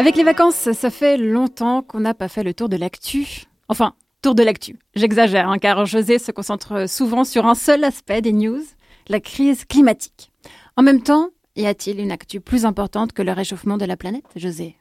Avec les vacances, ça fait longtemps qu'on n'a pas fait le tour de l'actu. Enfin, tour de l'actu. J'exagère, hein, car José se concentre souvent sur un seul aspect des news, la crise climatique. En même temps, y a-t-il une actu plus importante que le réchauffement de la planète, José?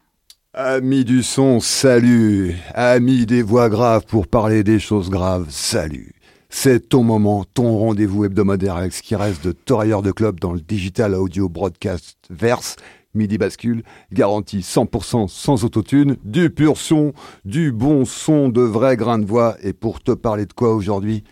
Amis du son, salut. Amis des voix graves pour parler des choses graves, salut. C'est ton moment, ton rendez-vous hebdomadaire avec ce qui reste de torailleur de club dans le digital audio broadcast verse Midi Bascule, garantie 100% sans autotune, du pur son, du bon son, de vrai grain de voix. Et pour te parler de quoi aujourd'hui?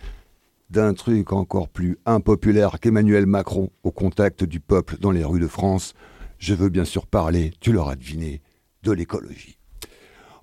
D'un truc encore plus impopulaire qu'Emmanuel Macron au contact du peuple dans les rues de France. Je veux bien sûr parler, tu l'auras deviné, de l'écologie.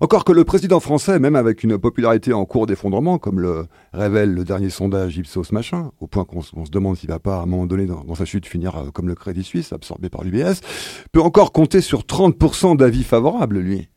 Encore que le président français, même avec une popularité en cours d'effondrement, comme le révèle le dernier sondage Ipsos machin, au point qu'on se demande s'il va pas à un moment donné dans, sa chute finir euh, comme le Crédit Suisse, absorbé par l'UBS, peut encore compter sur 30% d'avis favorables, lui.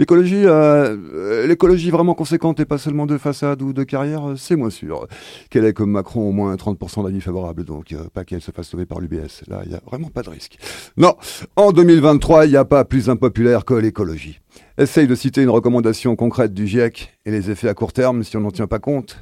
L'écologie, euh, l'écologie vraiment conséquente et pas seulement de façade ou de carrière, c'est moins sûr. Qu'elle ait comme Macron au moins 30% d'avis favorables, donc euh, pas qu'elle se fasse sauver par l'UBS. Là, il y a vraiment pas de risque. Non, en 2023, il n'y a pas plus impopulaire que l'écologie. Essaye de citer une recommandation concrète du GIEC et les effets à court terme si on n'en tient pas compte.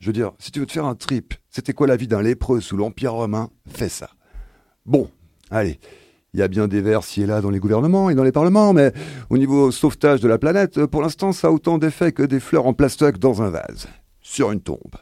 Je veux dire, si tu veux te faire un trip, c'était quoi la vie d'un lépreux sous l'Empire romain? Fais ça. Bon, allez. Il y a bien des vers ci et là dans les gouvernements et dans les parlements, mais au niveau sauvetage de la planète, pour l'instant, ça a autant d'effet que des fleurs en plastoc dans un vase, sur une tombe.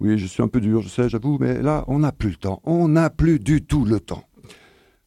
Oui, je suis un peu dur, je sais, j'avoue, mais là, on n'a plus le temps. On n'a plus du tout le temps.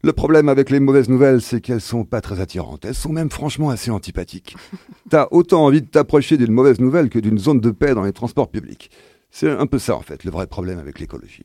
Le problème avec les mauvaises nouvelles, c'est qu'elles sont pas très attirantes. Elles sont même franchement assez antipathiques. T'as autant envie de t'approcher d'une mauvaise nouvelle que d'une zone de paix dans les transports publics. C'est un peu ça, en fait, le vrai problème avec l'écologie.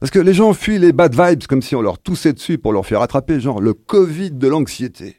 Parce que les gens fuient les bad vibes comme si on leur toussait dessus pour leur faire attraper, genre le Covid de l'anxiété.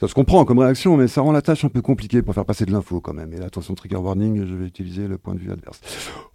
Ça se comprend comme réaction, mais ça rend la tâche un peu compliquée pour faire passer de l'info quand même. Et là, attention, trigger warning, je vais utiliser le point de vue adverse.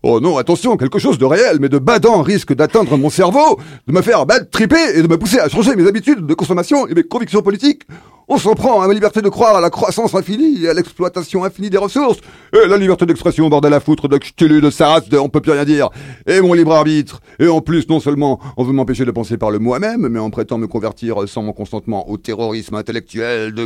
Oh non, attention, quelque chose de réel, mais de badant risque d'atteindre mon cerveau, de me faire bad tripper et de me pousser à changer mes habitudes de consommation et mes convictions politiques. On s'en prend à ma liberté de croire à la croissance infinie et à l'exploitation infinie des ressources. Et la liberté d'expression, bordel à foutre, de ch'tilu, de saras, de on peut plus rien dire. Et mon libre arbitre. Et en plus, non seulement on veut m'empêcher de penser par le moi-même, mais on prétend me convertir sans mon consentement au terrorisme intellectuel de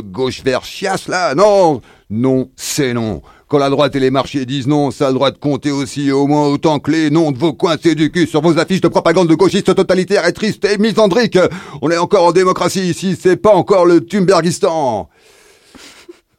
gauche vers chiasse, là. Non! Non, c'est non. Quand la droite et les marchés disent non, ça a le droit de compter aussi au moins autant que les noms de vos coincés du cul sur vos affiches de propagande de gauchistes totalitaires et tristes et misandriques. On est encore en démocratie ici, c'est pas encore le Thunbergistan.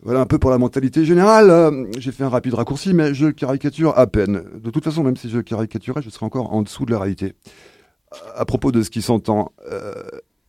Voilà un peu pour la mentalité générale. Euh, j'ai fait un rapide raccourci, mais je caricature à peine. De toute façon, même si je caricaturais, je serais encore en dessous de la réalité. À propos de ce qui s'entend, euh,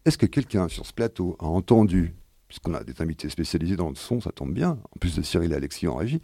est-ce que quelqu'un sur ce plateau a entendu puisqu'on a des invités spécialisés dans le son, ça tombe bien, en plus de Cyril et Alexis en régie,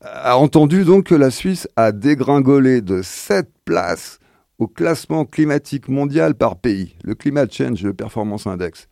a entendu donc que la Suisse a dégringolé de 7 places au classement climatique mondial par pays, le Climate Change Performance Index.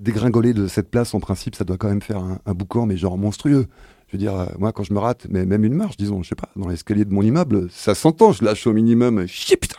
Dégringoler de cette place, en principe, ça doit quand même faire un, boucan, mais genre monstrueux. Je veux dire, euh, moi, quand je me rate, mais même une marche, disons, je sais pas, dans l'escalier de mon immeuble, ça s'entend, je lâche au minimum, chier, putain,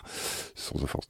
sans offense.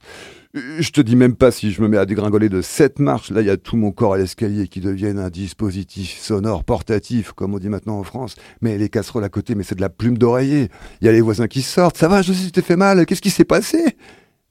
Je te dis même pas si je me mets à dégringoler de cette marches, là il y a tout mon corps à l'escalier qui deviennent un dispositif sonore portatif, comme on dit maintenant en France. Mais les casseroles à côté, mais c'est de la plume d'oreiller. Il y a les voisins qui sortent, ça va, je sais si t'es fait mal, qu'est-ce qui s'est passé?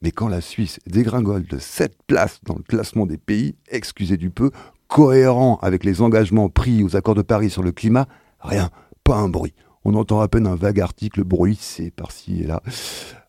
Mais quand la Suisse dégringole de cette place dans le classement des pays, excusez du peu, cohérent avec les engagements pris aux accords de Paris sur le climat, rien, pas un bruit. On entend à peine un vague article bruissé par-ci et là.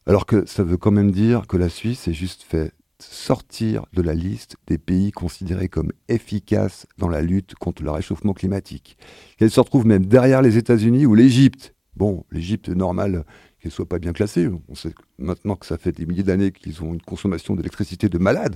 Alors que ça veut quand même dire que la Suisse est juste fait sortir de la liste des pays considérés comme efficaces dans la lutte contre le réchauffement climatique. Qu'elle se retrouve même derrière les États-Unis ou l'Égypte. Bon, l'Égypte, normal qu'elle soit pas bien classée. On sait maintenant que ça fait des milliers d'années qu'ils ont une consommation d'électricité de malade.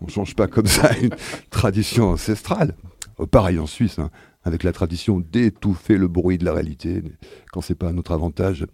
On change pas comme ça une tradition ancestrale. Euh, pareil en Suisse, hein, avec la tradition d'étouffer le bruit de la réalité, quand c'est pas à notre avantage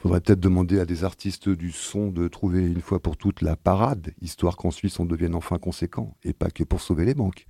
faudrait peut-être demander à des artistes du son de trouver une fois pour toutes la parade, histoire qu'en Suisse on devienne enfin conséquent, et pas que pour sauver les banques.